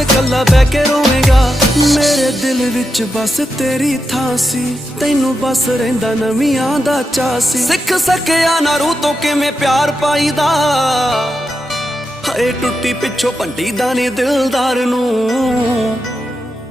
ਰਾਤ ਕੱਲਾ ਬਹਿ ਕੇ ਰੋਵੇਂਗਾ। ਮੇਰੇ ਦਿਲ ਵਿੱਚ ਬਸ ਤੇਰੀ ਥਾਂ ਸੀ। ਤੈਨੂੰ ਬਸ ਰਹਿੰਦਾ ਨਵੀਆਂ ਦਾ ਚਾਅ ਸੀ। ਸਿੱਖ ਸਕਿਆ ਨਾ ਰੂ ਤੋਂ ਕਿਵੇਂ ਪਿਆਰ ਪਾਈਦਾ। ਹਾਏ, ਟੁੱਟੀ ਪਿੱਛੋਂ ਭੰਡੀ ਦਾ ਨੀ ਦਿਲਦਾਰ ਨੂੰ।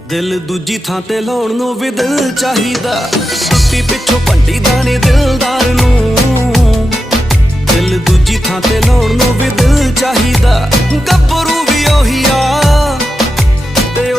ਦਿਲ ਦੂਜੀ ਥਾਂ ਤੇ ਲਾਉਣ ਨੂੰ ਵੀ ਦਿਲ ਚਾਹੀਦਾ। ਟੁੱਟੀ ਪਿੱਛੋਂ ਭੰਡੀ ਦਾ ਨੀ ਦਿਲਦਾਰ ਨੂੰ। ਦਿਲ ਦੂਜੀ ਥਾਂ ਤੇ ਲਾਉਣ ਨੂੰ ਵੀ ਦਿਲ ਚਾਹੀਦਾ। ਗੱਭਰੂ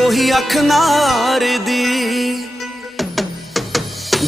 ਉਹੀ ਅੱਖ ਨਾਰ ਦੀ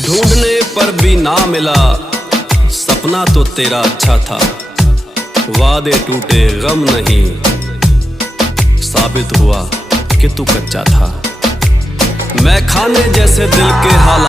ढूंढने पर भी ना मिला सपना तो तेरा अच्छा था वादे टूटे गम नहीं साबित हुआ कि तू कच्चा था मैं खाने जैसे दिल के हालात